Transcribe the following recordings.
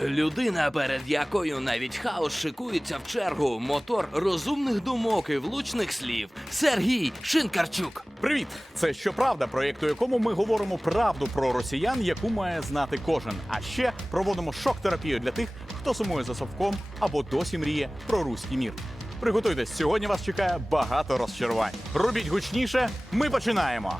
Людина, перед якою навіть хаос шикується в чергу, мотор розумних думок і влучних слів. Сергій Шинкарчук. Привіт! Це щоправда, проєкт, у якому ми говоримо правду про росіян, яку має знати кожен. А ще проводимо шок-терапію для тих, хто сумує за совком або досі мріє про руський мір. Приготуйтесь, сьогодні вас чекає багато розчарувань. Робіть гучніше, ми починаємо.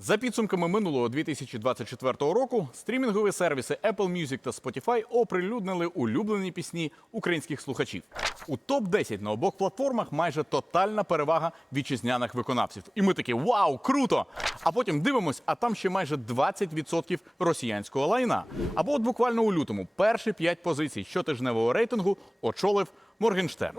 За підсумками минулого 2024 року, стрімінгові сервіси Apple Music та Spotify оприлюднили улюблені пісні українських слухачів. У топ 10 на обох платформах майже тотальна перевага вітчизняних виконавців. І ми такі вау, круто! А потім дивимось, а там ще майже 20% росіянського лайна. Або от буквально у лютому перші 5 позицій щотижневого рейтингу очолив Моргенштерн.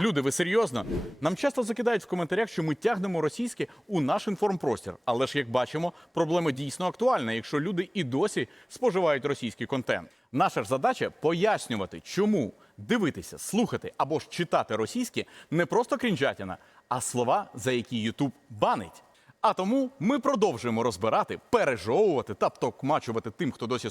Люди, ви серйозно? Нам часто закидають в коментарях, що ми тягнемо російське у наш інформпростір. Але ж як бачимо, проблема дійсно актуальна, якщо люди і досі споживають російський контент. Наша ж задача пояснювати, чому дивитися, слухати або ж читати російське не просто крінжатіна, а слова, за які Ютуб банить. А тому ми продовжуємо розбирати, пережовувати та токмачувати тим, хто досі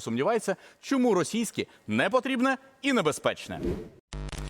сумнівається, чому російське не потрібне і небезпечне.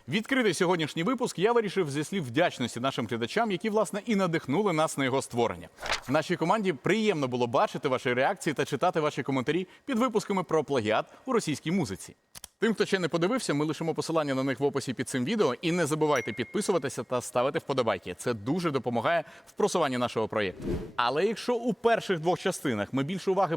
Відкрити сьогоднішній випуск я вирішив зі слів вдячності нашим глядачам, які власне і надихнули нас на його створення. Нашій команді приємно було бачити ваші реакції та читати ваші коментарі під випусками про плагіат у російській музиці. Тим, хто ще не подивився, ми лишимо посилання на них в описі під цим відео. І не забувайте підписуватися та ставити вподобайки. Це дуже допомагає в просуванні нашого проєкту. Але якщо у перших двох частинах ми більше уваги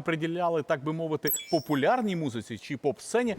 приділяли, так би мовити, популярній музиці чи поп-сцені,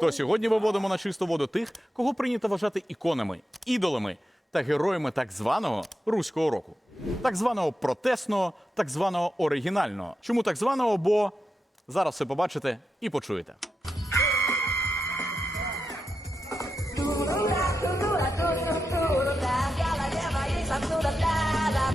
то сьогодні виводимо на чисту воду тих, кого прийнято вважати іконами, ідолами та героями так званого руського року, так званого протестного, так званого оригінального. Чому так званого? Бо зараз все побачите і почуєте.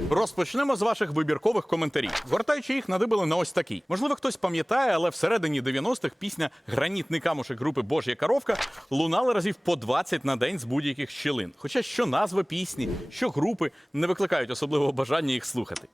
Розпочнемо з ваших вибіркових коментарів. Гортаючи їх, надибали на ось такий. Можливо, хтось пам'ятає, але всередині 90-х пісня Гранітний камушек групи Божя коровка лунала разів по 20 на день з будь-яких щілин. Хоча що назва пісні, що групи не викликають особливого бажання їх слухати.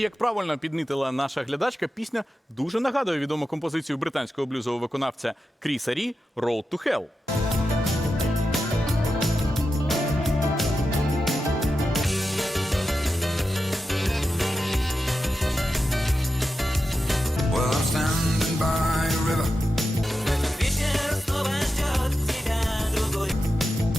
І як правильно підмітила наша глядачка, пісня дуже нагадує відому композицію британського блюзового виконавця Кріса Рі «Road to Hell».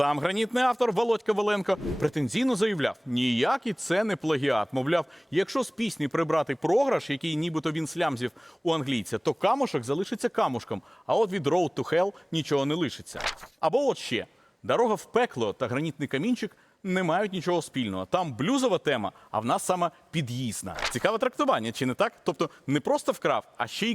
Сам гранітний автор Володька Валенко претензійно заявляв, ніякий це не плагіат. Мовляв, якщо з пісні прибрати програш, який нібито він слямзів у англійця, то камушок залишиться камушком, а от від Road to Hell нічого не лишиться. Або от ще дорога в пекло та гранітний камінчик не мають нічого спільного. Там блюзова тема, а в нас саме під'їзна. Цікаве трактування, чи не так? Тобто не просто вкрав, а ще й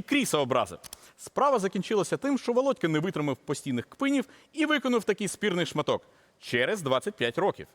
кріса образив. Справа закінчилася тим, що Володька не витримав постійних кпинів і виконав такий спірний шматок через 25 років.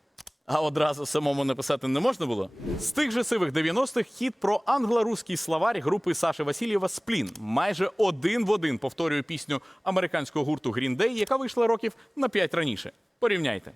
А одразу самому написати не можна було? З тих же сивих 90-х хіт про англо-руський словарь групи Саши Васильєва Сплін майже один в один повторює пісню американського гурту Green Day, яка вийшла років на 5 раніше. Порівняйте.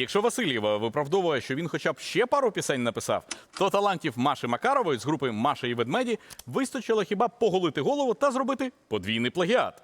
Якщо Васильєва виправдовує, що він хоча б ще пару пісень написав, то талантів Маші Макарової з групи Маша і Ведмеді вистачило хіба поголити голову та зробити подвійний плагіат.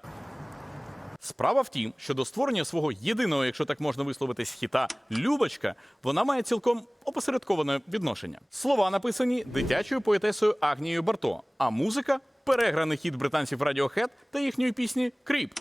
Справа в тім, що до створення свого єдиного, якщо так можна висловитись, хіта Любочка, вона має цілком опосередковане відношення. Слова написані дитячою поетесою Агнією Барто, а музика переграний хіт британців Radiohead та їхньої пісні Кріп.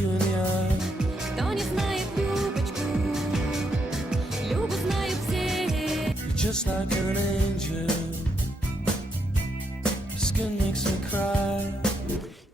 Кто не знает Любочку, Любу знают все. Just like an angel. Your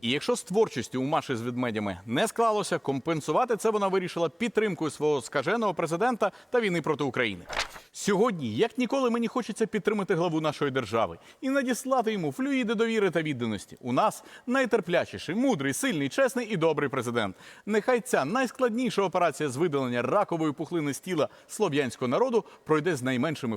І якщо з творчістю у Маші з ведмедями не склалося, компенсувати це вона вирішила підтримкою свого скаженого президента та війни проти України. Сьогодні, як ніколи, мені хочеться підтримати главу нашої держави і надіслати йому флюїди довіри та відданості. У нас найтерплячіший, мудрий, сильний, чесний і добрий президент. Нехай ця найскладніша операція з видалення ракової пухлини з тіла слов'янського народу пройде з найменшими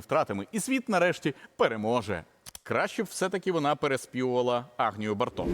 втратами, і світ нарешті переможе. Краще б все-таки вона переспівувала Агнію Барто.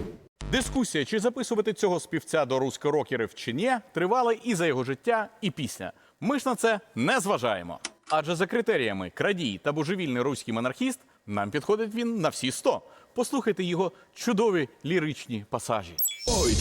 Дискусія, чи записувати цього співця до руськорокерів чи ні, тривала і за його життя, і пісня. Ми ж на це не зважаємо. Адже за критеріями крадій та божевільний руський монархіст нам підходить він на всі сто. Послухайте його чудові ліричні пасажі. Ой,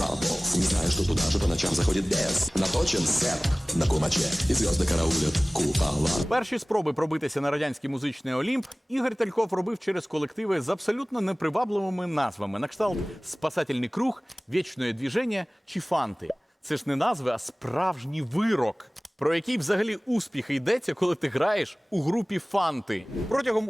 рабов Не знаю, что туда же по ночам заходит без Наточен сет на кумаче І зв'язки караулят купола Перші спроби пробитися на радянський музичний Олімп Ігор Тальков робив через колективи з абсолютно непривабливими назвами на кшталт Спасательний круг, Вічне двіження чи фанти. Це ж не назви, а справжній вирок. Про який взагалі успіх йдеться, коли ти граєш у групі фанти. Протягом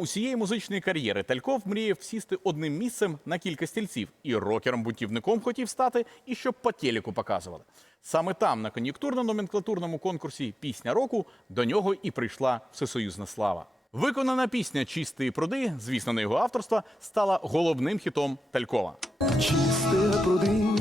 усієї музичної кар'єри Тальков мріяв сісти одним місцем на кілька стільців. І рокером-бутівником хотів стати, і щоб по телеку показували. Саме там, на кон'юнктурно-номенклатурному конкурсі Пісня року, до нього і прийшла всесоюзна слава. Виконана пісня Чистої пруди, звісно, на його авторства, стала головним хітом Талькова. Чистые пруды,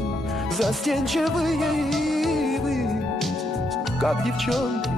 застенчивые ивы, Как девчонки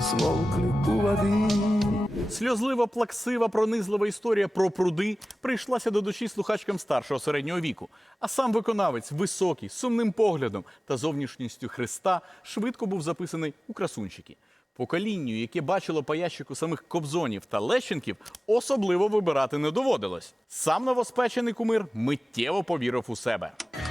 смолкли у воды. Сльозливо плаксива, пронизлива історія про пруди прийшлася до душі слухачкам старшого середнього віку. А сам виконавець, високий, з сумним поглядом та зовнішністю Христа, швидко був записаний у красунчики. Поколінню, яке бачило по ящику самих Кобзонів та Лещенків, особливо вибирати не доводилось. Сам новоспечений кумир миттєво повірив у себе.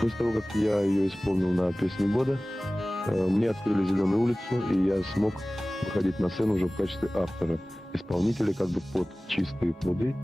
После того, как я ее исполнил на песню года, мне открыли зеленую улицу, и я смог выходить на сцену уже в качестве автора, исполнителя как бы под чистые пруды,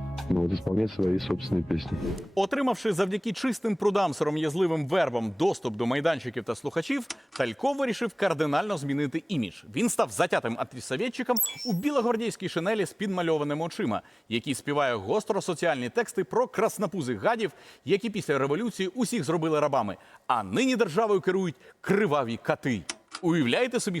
ну, исполнять свои собственные песни. Отримавши завдяки чистим прудам сором'язливим вербам доступ до майданчиків та слухачів, Тальков вирішив кардинально змінити імідж. Він став затятим антисовєтчиком у білогвардійській шинелі з підмальованими очима, який співає гостро соціальні тексти про краснопузих гадів, які після революції усіх зробили рабами. А нині державою керують криваві кати. Уявляєте собі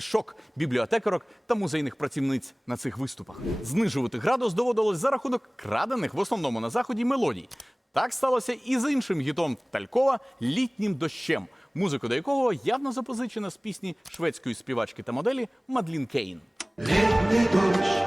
шок бібліотекарок та музейних працівниць на цих виступах. Знижувати градус доводилось за рахунок крадених в основному на заході мелодій. Так сталося і з іншим гітом Талькова літнім дощем, музику до якого явно запозичена з пісні шведської співачки та моделі Мадлін Кейн. Летний дождь,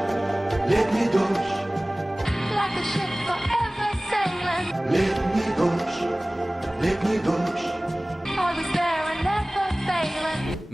летний дождь,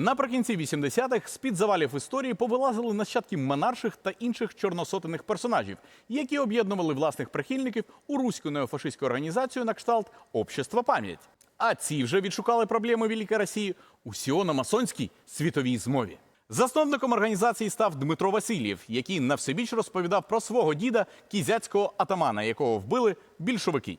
Наприкінці 80-х з-під завалів історії повилазили нащадки монарших та інших чорносотених персонажів, які об'єднували власних прихильників у руську неофашистську організацію на кшталт Общества пам'ять. А ці вже відшукали проблеми Великої Росії у сіоно-масонській світовій змові. Засновником організації став Дмитро Васильєв, який на всебіч розповідав про свого діда кізяцького атамана, якого вбили більшовики.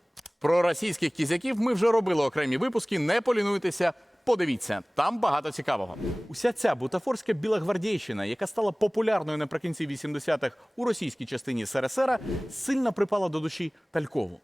Про російських кізяків ми вже робили окремі випуски. Не полінуйтеся. Подивіться, там багато цікавого. Уся ця бутафорська білогвардійщина, яка стала популярною наприкінці 80-х у російській частині СРСР, сильно припала до душі Талькову.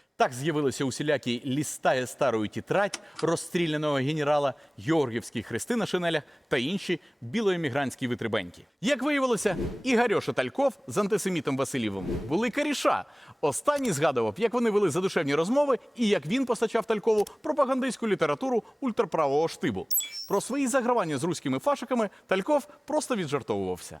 Так з'явилися усілякі лістає старою тетрадь розстріляного генерала Георгівський хрести на шинелях та інші білоемігрантські витребеньки. Як виявилося, Ігорьоша Тальков з антисемітом Васильєвим були коріша. Останній згадував, як вони вели задушевні розмови і як він постачав Талькову пропагандистську літературу ультраправого штибу. Про свої загравання з руськими фашиками Тальков просто віджартовувався.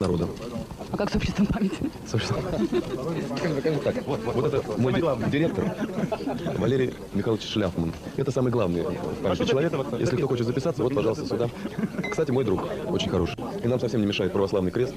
Народа А как с обществом памяти? Собственно, так, вот, вот это мой ди- директор Валерий Михайлович Шляфман. Это самый главный в памяти человек. Если кто хочет записаться, вот, пожалуйста, сюда. Кстати, мой друг очень хороший. И нам совсем не мешает православный крест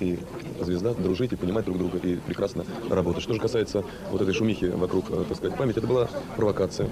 и звезда дружить и понимать друг друга и прекрасно работать. Что же касается вот этой шумихи вокруг, э, так сказать, памяти, это была провокация.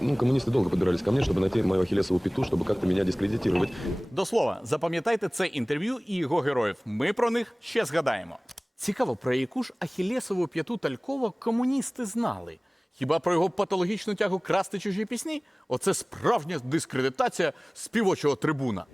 А, Ну, коммунисты долго подбирались ко мне, чтобы найти мою ахиллесову пяту, чтобы как-то меня дискредитировать. До слова, запам'ятайте це інтерв'ю і його героїв. Ми про них ще згадаємо. Цікаво, про яку ж Ахілесову п'яту Талькова комуністи знали. Хіба про його патологічну тягу красти чужі пісні? Оце справжня дискредитація співочого трибуна.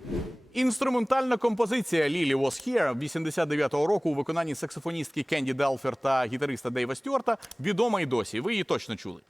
Інструментальна композиція Лілі Was Here 89-го року у виконанні саксофоністки Кенді Делфер та гітариста Дейва Стюарта відома й досі. Ви її точно чули.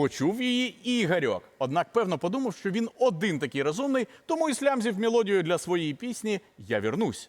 Почув її Ігорьок. Однак, певно, подумав, що він один такий розумний, тому і слямзів мелодію для своєї пісні Я вірнусь.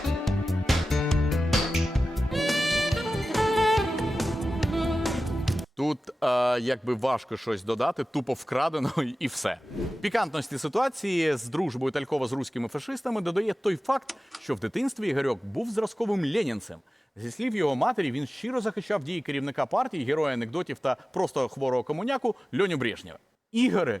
Якби важко щось додати, тупо вкрадено і все. Пікантності ситуації з дружбою Талькова з руськими фашистами додає той факт, що в дитинстві Ігорьок був зразковим ленінцем. Зі слів його матері, він щиро захищав дії керівника партії, героя анекдотів та просто хворого комуняку Льоню Брежнєва. Ігоре,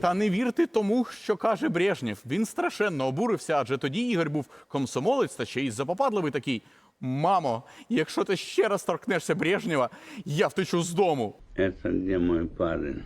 та не вірте тому, що каже Брежнєв. Він страшенно обурився, адже тоді Ігор був комсомолець та ще й запопадливий такий. Мамо, якщо ти ще раз торкнешся Брежнєва, я втечу з дому. Это где мой парень?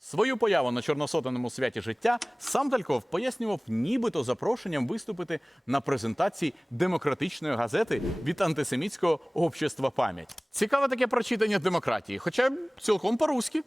Свою появу на чорносотеному святі життя сам Тальков пояснював нібито запрошенням виступити на презентації демократичної газети від антисемітського общества пам'ять. Цікаве таке прочитання демократії, хоча цілком по-руськи.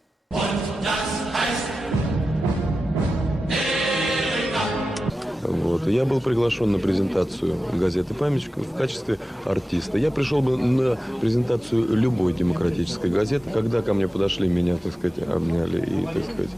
Вот. и Я был приглашен на презентацию газеты «Память» в качестве артиста. Я пришел бы на презентацию любой демократической газеты, когда ко мне подошли, меня, так сказать, обняли и, так сказать,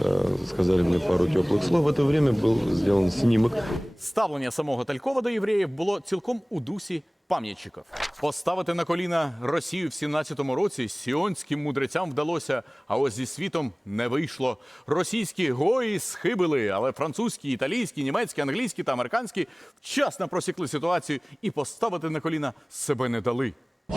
э, сказали мне пару теплых слов. В это время был сделан снимок Ставлення самого Талькова до євреїв було цілком у дусі пам'ятчиків. Поставити на коліна Росію в 17-му році сіонським мудрецям вдалося, а ось зі світом не вийшло. Російські гої схибили, але французькі, італійські, німецькі, англійські та американські вчасно просікли ситуацію і поставити на коліна себе не дали. У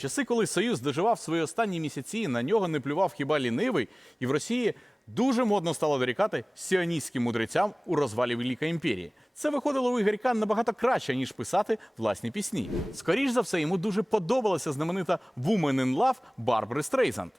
часи, коли Союз доживав свої останні місяці, на нього не плював хіба лінивий, і в Росії дуже модно стало дорікати сіоністським мудрецям у розвалі Великої імперії. Це виходило у Ігорька набагато краще, ніж писати власні пісні. Скоріш за все, йому дуже подобалася знаменита «Woman in Love» Барбари Стрейзанд.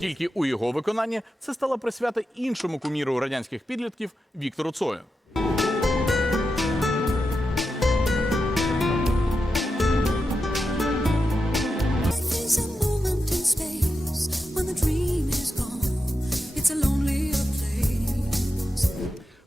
Тільки у його виконанні це стало присвята іншому куміру радянських підлітків Віктору Цою.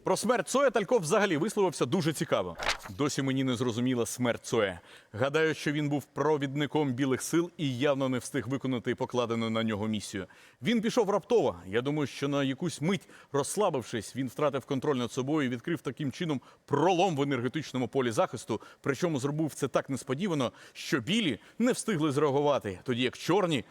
Про смерть Цоя Тальков взагалі висловився дуже цікаво. Досі мені не зрозуміла смерть Цоя. Гадаю, що він був провідником білих сил і явно не встиг виконати покладену на нього місію. Він пішов раптово. Я думаю, що на якусь мить, розслабившись, він втратив контроль над собою і відкрив таким чином пролом в енергетичному полі захисту. Причому зробив це так несподівано, що білі не встигли зреагувати, тоді як чорні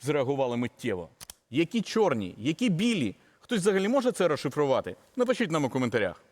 зреагували миттєво. Які чорні, які білі? Хтось взагалі може це розшифрувати? Напишіть нам у коментарях.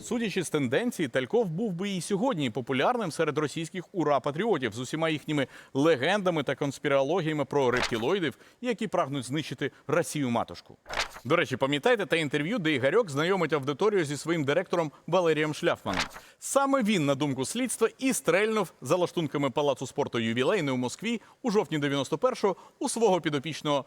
Судячи з тенденції, Тальков був би і сьогодні популярним серед російських ура-патріотів з усіма їхніми легендами та конспірологіями про рептилоїдів, які прагнуть знищити Росію матушку. До речі, пам'ятаєте те інтерв'ю, де Ігорьок знайомить аудиторію зі своїм директором Валерієм Шляфманом. Саме він, на думку слідства, і стрельнув за лаштунками палацу спорту ювілейний у Москві у жовтні 91-го у свого підопічного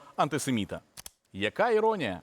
антисеміта. Яка іронія?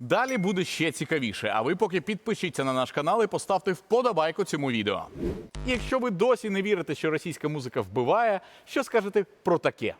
Далі буде ще цікавіше. А ви поки підпишіться на наш канал і поставте вподобайку цьому відео. Якщо ви досі не вірите, що російська музика вбиває, що скажете про таке?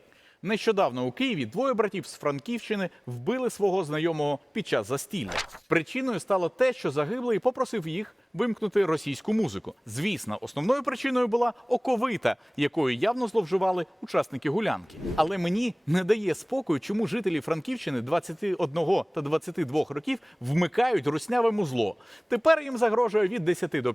Нещодавно у Києві двоє братів з Франківщини вбили свого знайомого під час застілля. Причиною стало те, що загиблий попросив їх вимкнути російську музику. Звісно, основною причиною була оковита, якою явно зловживали учасники гулянки. Але мені не дає спокою, чому жителі Франківщини 21 та 22 років вмикають русняве музло. Тепер їм загрожує від 10 до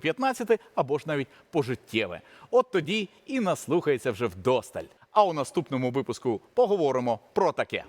15 або ж навіть пожиттєве. От тоді і наслухається вже вдосталь. А у наступному випуску поговоримо про таке.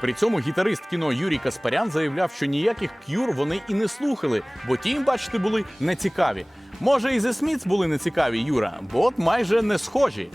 При цьому гітарист кіно Юрій Каспарян заявляв, що ніяких к'юр вони і не слухали, бо ті їм, бачите, були нецікаві. Може, і The Smiths були нецікаві, Юра, бо от майже не схожі.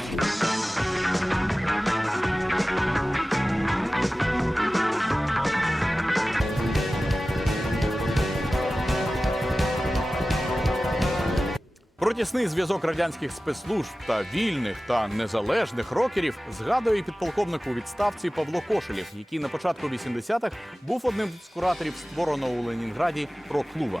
Тісний зв'язок радянських спецслужб та вільних та незалежних рокерів згадує і підполковник у відставці Павло Кошелєв, який на початку 80-х був одним з кураторів створеного у Ленінграді рок-клуба.